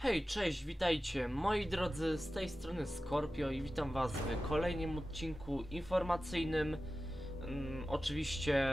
Hej, cześć, witajcie moi drodzy, z tej strony Scorpio i witam was w kolejnym odcinku informacyjnym. Mm, oczywiście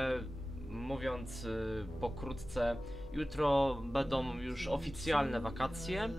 mówiąc y, pokrótce, jutro będą już oficjalne wakacje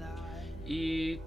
i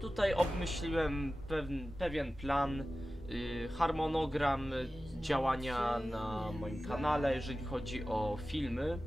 tutaj obmyśliłem pewn, pewien plan, y, harmonogram działania na moim kanale, jeżeli chodzi o filmy.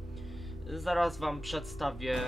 Zaraz wam przedstawię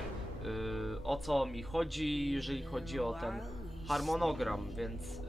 o co mi chodzi, jeżeli chodzi o ten harmonogram, więc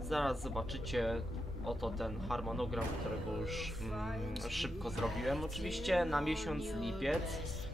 y, zaraz zobaczycie oto ten harmonogram, którego już mm, szybko zrobiłem. Oczywiście na miesiąc lipiec,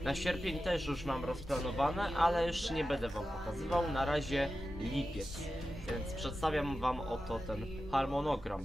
na sierpień też już mam rozplanowane, ale jeszcze nie będę wam pokazywał, na razie lipiec. Więc przedstawiam wam oto ten harmonogram.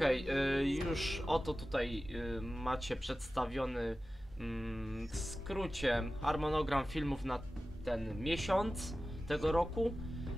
Y, już oto tutaj y, macie przedstawiony w skrócie harmonogram filmów na ten miesiąc tego roku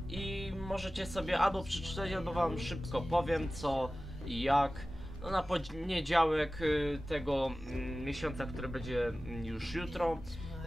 i możecie sobie albo przeczytać, albo wam szybko powiem co i jak. No na poniedziałek y, tego mm, miesiąca, który będzie mm, już jutro,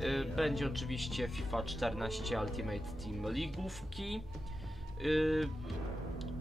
y, będzie oczywiście FIFA 14 Ultimate Team Ligówki.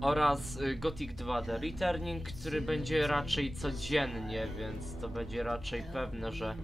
Y, oraz y, Gothic 2 The Returning, który będzie raczej codziennie, więc to będzie raczej pewne, że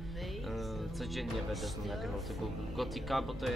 y, codziennie będę tu nagrywał tego Gothica, bo to y,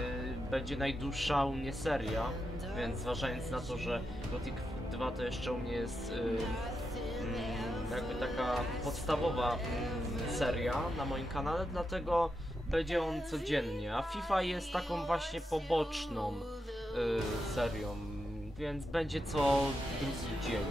będzie najdłuższa u mnie seria, więc zważając na to, że Gothic 2 to jeszcze u mnie jest y, mm, jakby taka podstawowa mm, seria na moim kanale, dlatego będzie on codziennie, a FIFA jest taką właśnie poboczną y, serią, więc będzie co drugi dzień.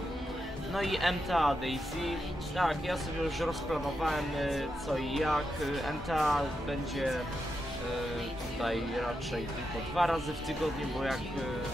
No i MTA Daisy, tak, ja sobie już rozplanowałem y, co i jak. MTA będzie y, tutaj raczej tylko dwa razy w tygodniu, bo jak y,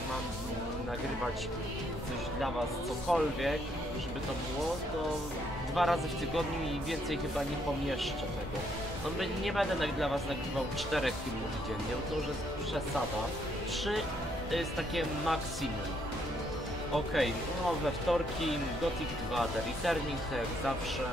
mam nagrywać coś dla was cokolwiek, żeby to było, to dwa razy w tygodniu i więcej chyba nie pomieszczę tego. No nie będę nag- dla was nagrywał czterech filmów dziennie, bo to już jest przesada. Trzy to jest takie maksimum. Okej, no we wtorki Gothic 2 The Returning, tak jak zawsze.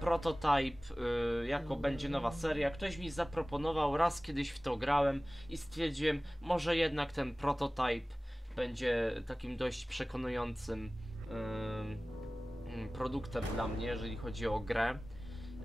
Prototype y, jako będzie nowa seria. Ktoś mi zaproponował, raz kiedyś w to grałem i stwierdziłem, może jednak ten prototype będzie takim dość przekonującym y, y, produktem dla mnie, jeżeli chodzi o grę.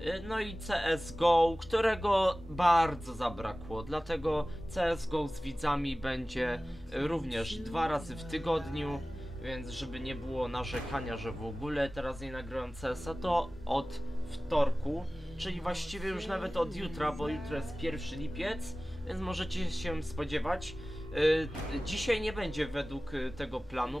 Y, No i CSGO, którego bardzo zabrakło, dlatego CSGO z widzami będzie również dwa razy w tygodniu, więc żeby nie było narzekania, że w ogóle teraz nie nagrałem CS-a, to od wtorku, czyli właściwie już nawet od jutra, bo jutro jest pierwszy lipiec, więc możecie się spodziewać. Y, Dzisiaj nie będzie według y, tego planu,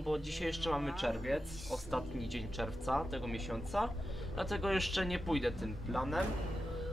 bo dzisiaj jeszcze mamy czerwiec, ostatni dzień czerwca tego miesiąca, dlatego jeszcze nie pójdę tym planem.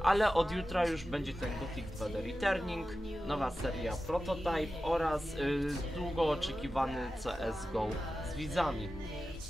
Ale od jutra już będzie ten Gothic 2D Returning, nowa seria Prototype oraz y, długo oczekiwany CSGO z widzami.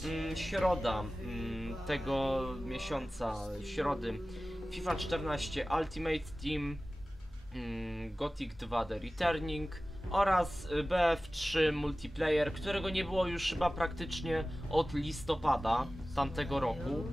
Mm, środa mm, tego miesiąca, środy, FIFA 14 Ultimate Team, mm, Gothic 2 The Returning oraz y, BF3 Multiplayer, którego nie było już chyba praktycznie od listopada tamtego roku.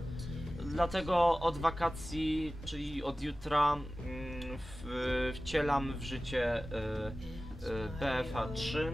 Dlatego od wakacji, czyli od jutra, mm, w, wcielam w życie y, y, BFA 3.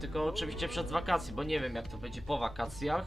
Tylko oczywiście przed wakacji, bo nie wiem jak to będzie po wakacjach.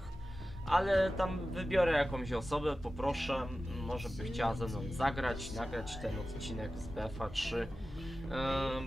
Ale tam wybiorę jakąś osobę, poproszę, może by chciała ze mną zagrać, nagrać ten odcinek z BFA 3.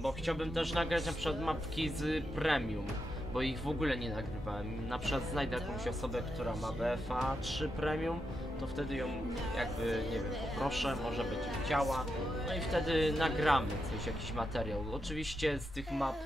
Bo chciałbym też nagrać na przykład mapki z premium, bo ich w ogóle nie nagrywałem. Na przykład znajdę jakąś osobę, która ma BFA 3 premium, to wtedy ją jakby, nie wiem, poproszę, może będzie chciała. No i wtedy nagramy coś, jakiś materiał. Oczywiście z tych map,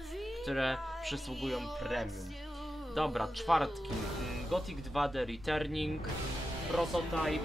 które przysługują premium. Dobra, czwartki. Mm, Gothic 2D Returning, Prototype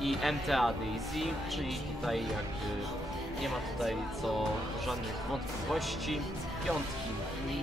i MTA Daisy, czyli tutaj jakby nie ma tutaj co żadnych wątpliwości. Piątki,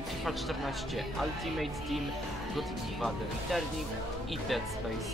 FIFA 14 Ultimate Team, Gothic 2 The Returning i Dead Space.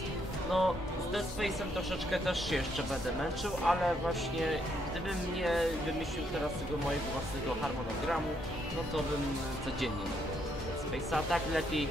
No, z Dead Space'em troszeczkę też się jeszcze będę męczył, ale właśnie gdybym nie wymyślił teraz tego mojego własnego harmonogramu, no to bym codziennie nagrywał Dead Space'a, tak lepiej.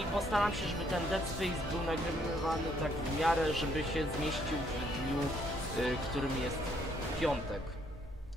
I postaram się, żeby ten Dead Space był nagrywany tak w miarę, żeby się zmieścił w dniu, y, którym jest piątek.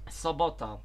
Sobota.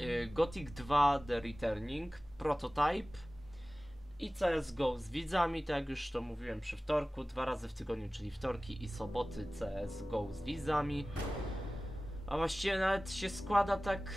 Y, Gothic 2 The Returning, Prototype i CSGO z widzami, tak jak już to mówiłem przy wtorku, dwa razy w tygodniu, czyli wtorki i soboty CSGO z widzami. A właściwie nawet się składa tak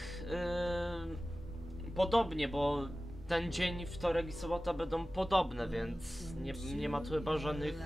yy, podobnie, bo ten dzień, wtorek i sobota będą podobne, więc nie, nie ma tu chyba żadnych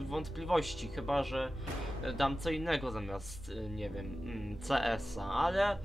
y, wątpliwości, chyba że dam co innego zamiast, y, nie wiem, mm, CS-a, ale y,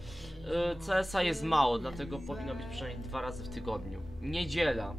CS-a jest mało, dlatego powinno być przynajmniej dwa razy w tygodniu. Niedziela.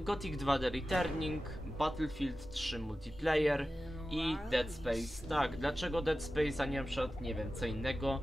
Gothic 2 The Returning, Battlefield 3 Multiplayer i Dead Space. Tak, dlaczego Dead Space, a nie przykład, nie wiem, co innego?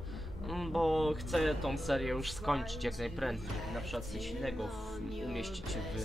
Mm, Bo chcę tą serię już skończyć jak najprędzej, na przykład coś innego umieścić w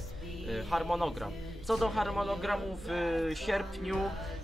y, harmonogram. Co do harmonogramu w y, sierpniu,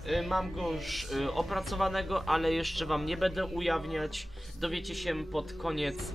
y, mam go już y, opracowanego, ale jeszcze wam nie będę ujawniać. Dowiecie się pod koniec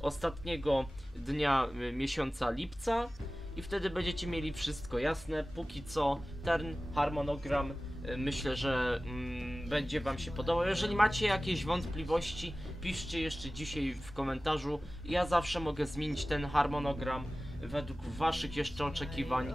ostatniego dnia miesiąca lipca i wtedy będziecie mieli wszystko jasne. Póki co ten harmonogram myślę, że mm, będzie wam się podobał. Jeżeli macie jakieś wątpliwości, piszcie jeszcze dzisiaj w komentarzu. Ja zawsze mogę zmienić ten harmonogram według waszych jeszcze oczekiwań.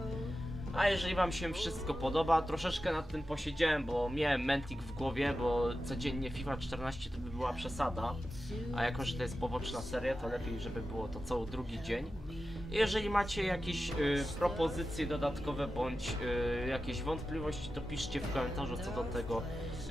A jeżeli wam się wszystko podoba, troszeczkę nad tym posiedziałem, bo miałem mentik w głowie, bo codziennie FIFA 14 to by była przesada. A jako, że to jest poboczna seria, to lepiej, żeby było to co drugi dzień. Jeżeli macie jakieś y, propozycje dodatkowe bądź y, jakieś wątpliwości, to piszcie w komentarzu co do tego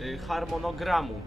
y, harmonogramu.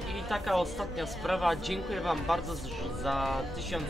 I taka ostatnia sprawa. Dziękuję Wam bardzo za 1000,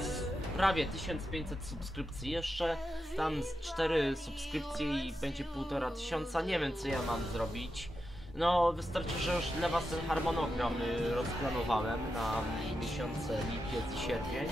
prawie 1500 subskrypcji. Jeszcze tam z 4 subskrypcje i będzie półtora tysiąca. Nie wiem co ja mam zrobić. No, wystarczy, że już dla Was ten harmonogram y, rozplanowałem na miesiące lipiec i sierpień.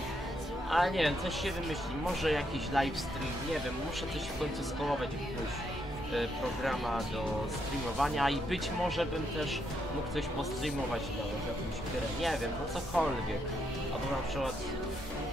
Ale nie wiem, coś się wymyśli. Może jakiś livestream, nie wiem, muszę coś w końcu skołować e, programa do streamowania i być może bym też mógł coś postreamować nawet jakąś grę, nie wiem, no cokolwiek. Albo na przykład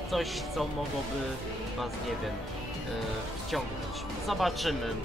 coś, co mogłoby was, nie wiem, e, wciągnąć. Zobaczymy,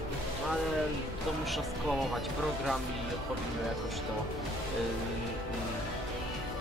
ale to muszę skołować program i odpowiednio jakoś to e,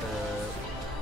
e,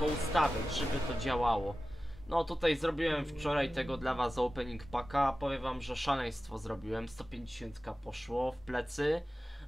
poustawiać, żeby to działało. No tutaj zrobiłem wczoraj tego dla was opening packa, powiem wam, że szaleństwo zrobiłem, 150 poszło w plecy,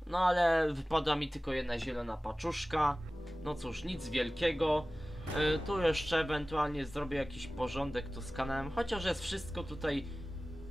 no ale wypadła mi tylko jedna zielona paczuszka, no cóż, nic wielkiego, Y, tu jeszcze ewentualnie zrobię jakiś porządek tu z kanałem, chociaż jest wszystko tutaj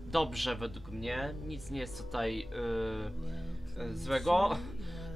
dobrze według mnie, nic nie jest tutaj y, y, złego.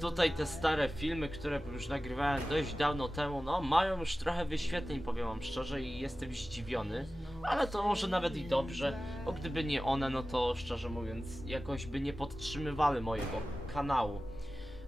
Tutaj te stare filmy, które już nagrywałem dość dawno temu, no mają już trochę wyświetleń, powiem wam szczerze i jestem zdziwiony. Ale to może nawet i dobrze, bo gdyby nie one, no to szczerze mówiąc, jakoś by nie podtrzymywały mojego kanału.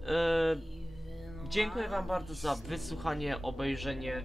Yy, dziękuję wam bardzo za wysłuchanie, obejrzenie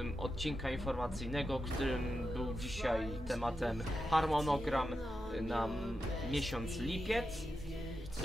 ym, odcinka informacyjnego, którym był dzisiaj tematem harmonogram na miesiąc lipiec.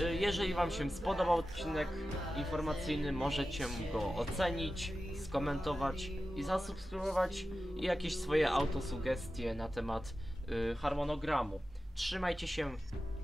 Y, Jeżeli Wam się spodobał odcinek informacyjny, możecie go ocenić, skomentować i zasubskrybować i jakieś swoje autosugestie na temat y, harmonogramu. Trzymajcie się,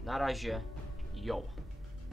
na razie, yo!